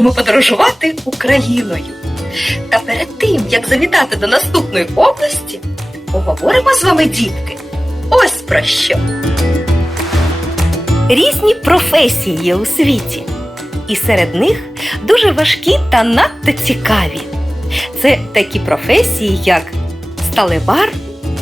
Продовжуємо подорожувати Україною. Та перед тим, як завітати до наступної області, поговоримо з вами, дітки. Ось про що. Різні професії є у світі, і серед них дуже важкі та надто цікаві. Це такі професії, як сталевар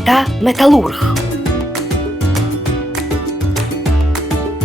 та металург.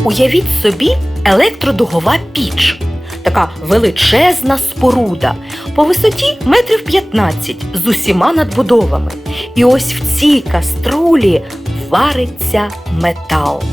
Уявіть собі електродугова піч. Така величезна споруда по висоті метрів 15 з усіма надбудовами. І ось в цій каструлі вариться метал.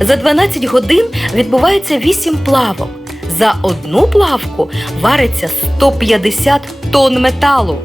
За 12 годин відбувається 8 плавок. За одну плавку вариться 150 тонн металу.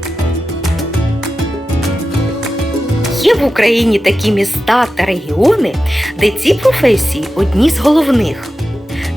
Є в Україні такі міста та регіони, де ці професії одні з головних.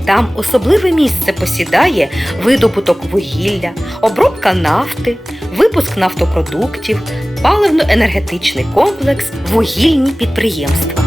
Там особливе місце посідає видобуток вугілля, обробка нафти, випуск нафтопродуктів, паливно-енергетичний комплекс, вугільні підприємства.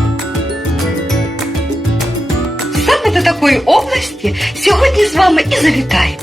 Саме до такої області сьогодні з вами і завітаємо.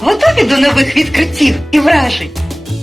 Готові до нових відкриттів і вражень?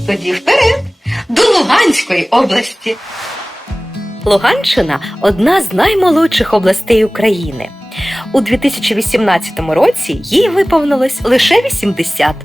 Тоді вперед до Луганської області. Луганщина одна з наймолодших областей України. У 2018 році їй виповнилось лише 80.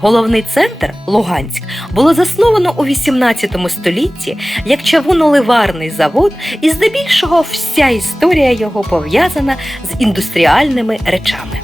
Головний центр Луганськ було засновано у 18 столітті як чавуноливарний завод, і здебільшого вся історія його пов'язана з індустріальними речами.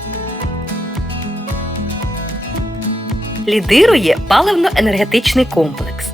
Лідирує паливно-енергетичний комплекс.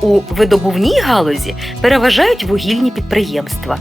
У видобувній галузі переважають вугільні підприємства.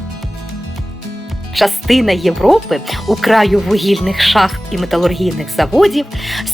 Частина Європи у краю вугільних шахт і металургійних заводів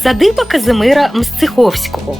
садиба Казимира Мсциховського,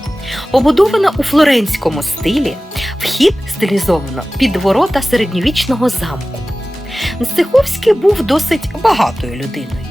побудована у флоренському стилі, вхід стилізовано під ворота середньовічного замку. Мсциховський був досить багатою людиною.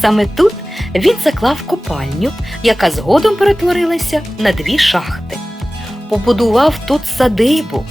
Саме тут він заклав копальню, яка згодом перетворилася на дві шахти. Побудував тут садибу.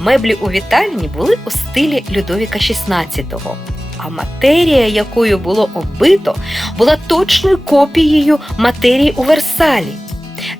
Меблі у вітальні були у стилі Людовіка XVI, а матерія, якою було оббито, була точною копією матерії у Версалі.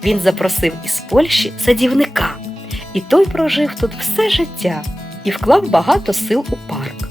Він запросив із Польщі садівника, і той прожив тут все життя і вклав багато сил у парк.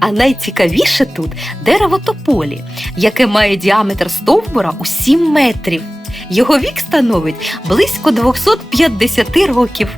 А найцікавіше тут дерево тополі, яке має діаметр стовбура у 7 метрів. Його вік становить близько 250 років.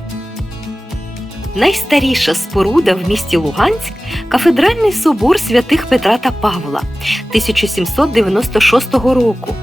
Найстаріша споруда в місті Луганськ кафедральний собор святих Петра та Павла 1796 року.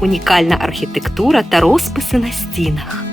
Унікальна архітектура та розписи на стінах.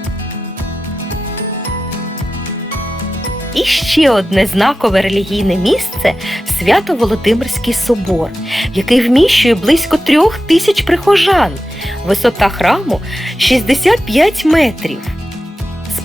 І ще одне знакове релігійне місце свято Володимирський собор, який вміщує близько трьох тисяч прихожан. Висота храму 65 метрів.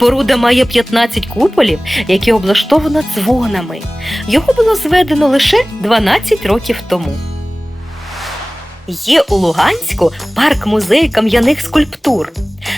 Споруда має 15 куполів, які облаштовано дзвонами. Його було зведено лише 12 років тому. Є у Луганську парк-музей кам'яних скульптур.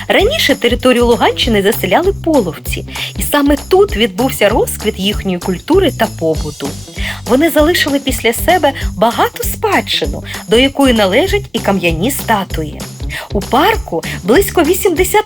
Раніше територію Луганщини заселяли половці, і саме тут відбувся розквіт їхньої культури та побуту. Вони залишили після себе багату спадщину, до якої належать і кам'яні статуї. У парку близько 80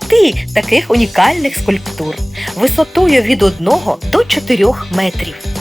таких унікальних скульптур висотою від 1 до 4 метрів.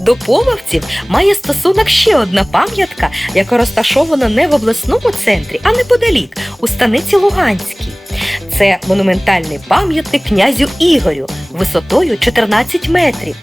До половців має стосунок ще одна пам'ятка, яка розташована не в обласному центрі, а неподалік у станиці Луганській. Це монументальний пам'ятник князю Ігорю висотою 14 метрів.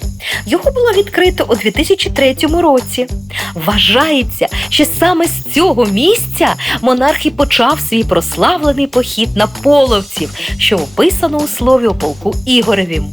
Його було відкрито у 2003 році. Вважається, що саме з цього місця монарх і почав свій прославлений похід на половців, що описано у слові о полку Ігоревім.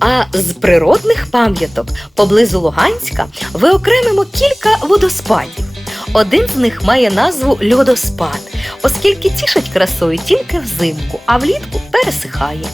А з природних пам'яток поблизу Луганська виокремимо кілька водоспадів. Один з них має назву льодоспад, оскільки тішить красою тільки взимку, а влітку пересихає.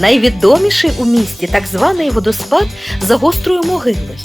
Найвідоміший у місті так званий водоспад за гострою могилою.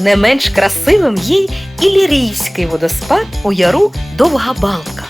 Не менш красивим є і Лірійський водоспад у яру Довга Балка.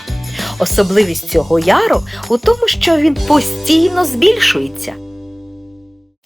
Особливість цього яру у тому, що він постійно збільшується.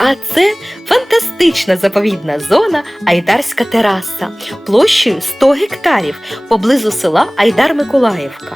А це фантастична заповідна зона Айдарська тераса площею 100 гектарів поблизу села Айдар-Миколаївка.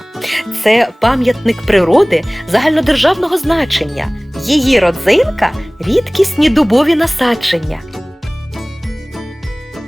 Це пам'ятник природи загальнодержавного значення. Її родзинка рідкісні дубові насадження.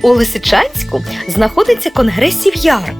У Лисичанську знаходиться конгресів яр.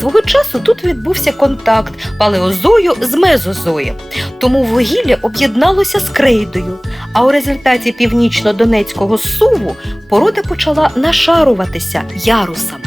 Свого часу тут відбувся контакт палеозою з мезозоєм, тому вугілля об'єдналося з крейдою, а у результаті північно-донецького суву порода почала нашаруватися ярусами.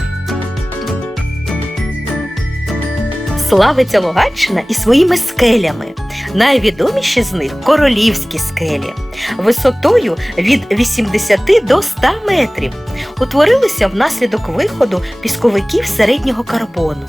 Славиться Луганщина і своїми скелями. Найвідоміші з них королівські скелі, висотою від 80 до 100 метрів. Утворилися внаслідок виходу пісковиків середнього карбону.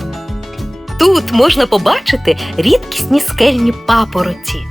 Тут можна побачити рідкісні скельні папороті.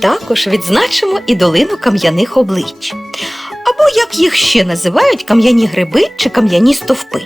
Також відзначимо і долину кам'яних облич. Або, як їх ще називають, кам'яні гриби чи кам'яні стовпи,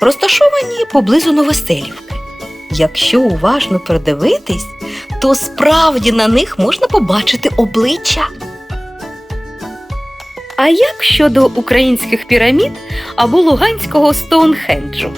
розташовані поблизу Новоселівки. Якщо уважно придивитись, то справді на них можна побачити обличчя. А як щодо українських пірамід або Луганського Стоунхенджу?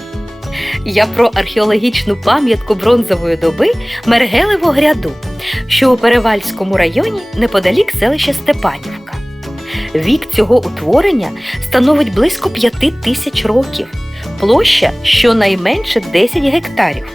Я про археологічну пам'ятку бронзової доби Мергелево гряду, що у Перевальському районі неподалік селища Степанівка. Вік цього утворення становить близько п'яти тисяч років, площа щонайменше 10 гектарів.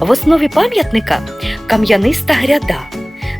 В основі пам'ятника кам'яниста гряда.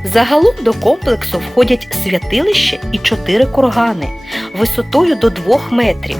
Загалом до комплексу входять святилище і чотири кургани висотою до двох метрів.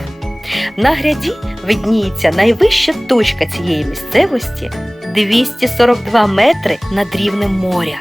На гряді видніється найвища точка цієї місцевості 242 метри над рівнем моря.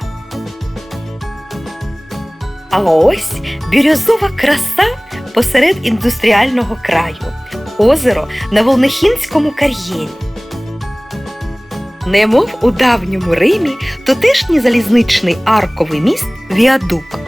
А ось бірюзова краса посеред індустріального краю озеро на Волнихінському кар'єрі. Немов у давньому Римі тутешній залізничний арковий міст Віадук,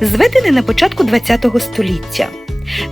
зведений на початку ХХ століття.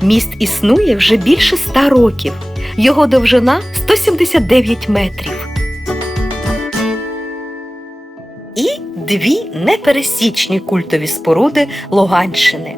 Міст існує вже більше ста років. Його довжина 179 метрів. І дві непересічні культові споруди Луганщини.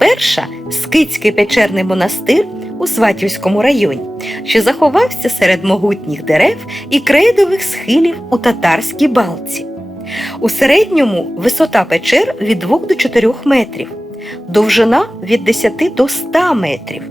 Перша Скицький печерний монастир у Сватівському районі, що заховався серед могутніх дерев і крейдових схилів у татарській балці. У середньому висота печер від 2 до 4 метрів, довжина від 10 до 100 метрів.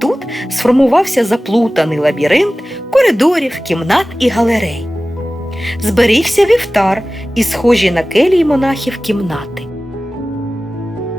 Тут сформувався заплутаний лабіринт коридорів, кімнат і галерей. Зберігся вівтар і схожі на келії монахів кімнати.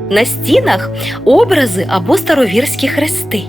На стінах образи або старовірські хрести.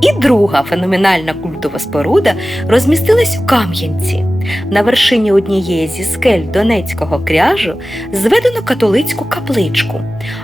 І друга феноменальна культова споруда розмістилась у Кам'янці. На вершині однієї зі скель Донецького кряжу зведено католицьку капличку,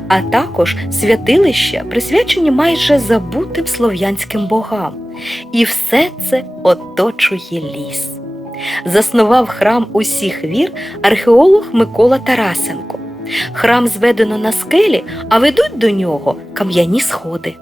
а також святилища, присвячені майже забутим слов'янським богам. І все це оточує ліс. Заснував храм усіх вір археолог Микола Тарасенко. Храм зведено на скелі, а ведуть до нього кам'яні сходи.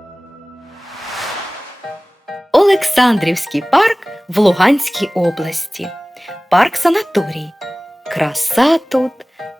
Олександрівський парк в Луганській області. Парк санаторій. Краса тут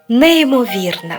неймовірна.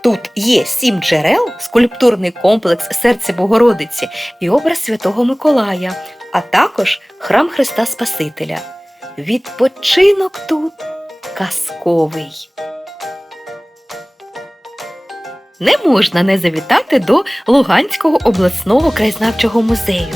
Тут є сім джерел, скульптурний комплекс Серце Богородиці і образ Святого Миколая, а також храм Христа Спасителя. Відпочинок тут казковий. Не можна не завітати до Луганського обласного краєзнавчого музею.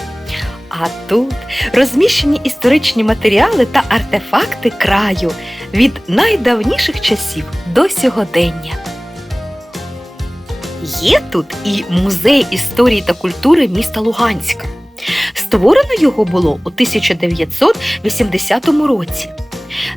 А тут розміщені історичні матеріали та артефакти краю від найдавніших часів до сьогодення. Є тут і музей історії та культури міста Луганська. Створено його було у 1980 році.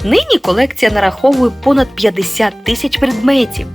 Нині колекція нараховує понад 50 тисяч предметів.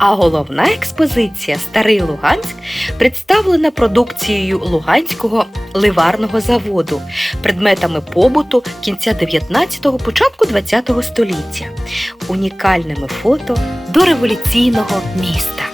А головна експозиція Старий Луганськ представлена продукцією Луганського ливарного заводу, предметами побуту кінця 19-го, початку 20-го століття, унікальними фото до революційного міста.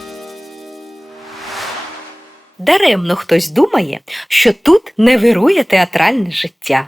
Даремно хтось думає, що тут не вирує театральне життя.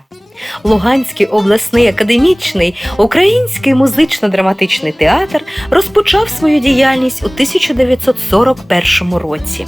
Луганський обласний академічний український музично-драматичний театр розпочав свою діяльність у 1941 році.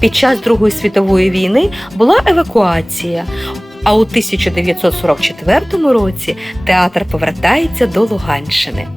Під час Другої світової війни була евакуація, а у 1944 році театр повертається до Луганщини.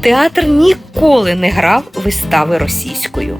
Театр ніколи не грав вистави російською.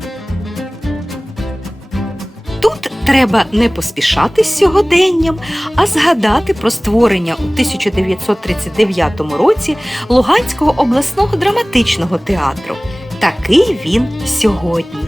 Треба не поспішати з сьогоденням, а згадати про створення у 1939 році Луганського обласного драматичного театру. Такий він сьогодні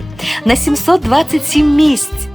на 727 місць.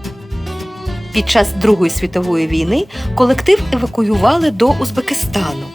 Під час Другої світової війни колектив евакуювали до Узбекистану.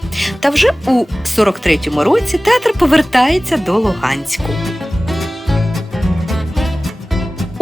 Та вже у 43-му році театр повертається до Луганську.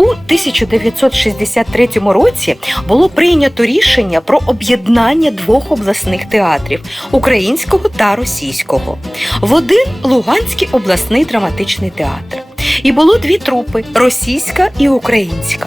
У 1963 році було прийнято рішення про об'єднання двох обласних театрів українського та російського в один Луганський обласний драматичний театр. І було дві трупи російська і українська.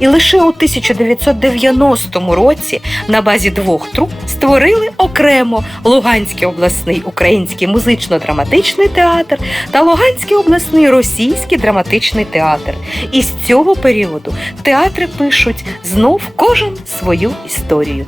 І лише у 1990 році на базі двох труп створили окремо Луганський обласний український музично-драматичний театр та Луганський обласний російський драматичний театр. І з цього періоду театри пишуть знов кожен свою історію.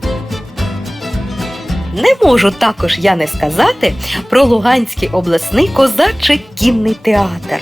Не можу також я не сказати про Луганський обласний козачий кінний театр,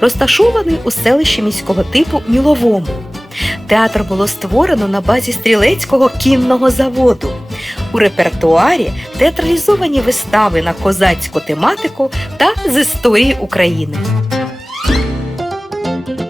розташований у селищі міського типу Міловому. Театр було створено на базі стрілецького кінного заводу. У репертуарі театралізовані вистави на козацьку тематику та з історії України.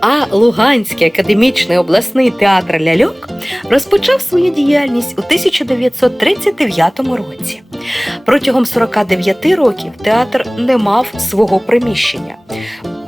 А Луганський академічний обласний театр Ляльок розпочав свою діяльність у 1939 році. Протягом 49 років театр не мав свого приміщення,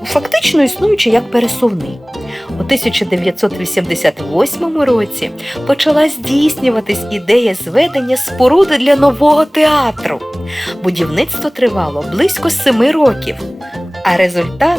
фактично існуючи як пересувний. У 1988 році почала здійснюватись ідея зведення споруди для нового театру. Будівництво тривало близько семи років, а результат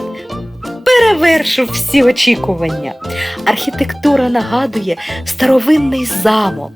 перевершив всі очікування. Архітектура нагадує старовинний замок.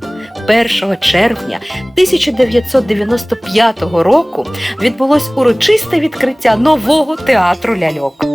1 червня 1995 року відбулось урочисте відкриття нового театру ляльок.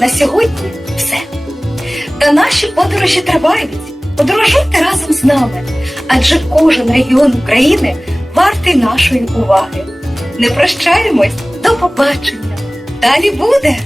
На сьогодні все. Та наші подорожі тривають. Подорожуйте разом з нами, адже кожен регіон України вартий нашої уваги. Не прощаємось, до побачення. Далі буде!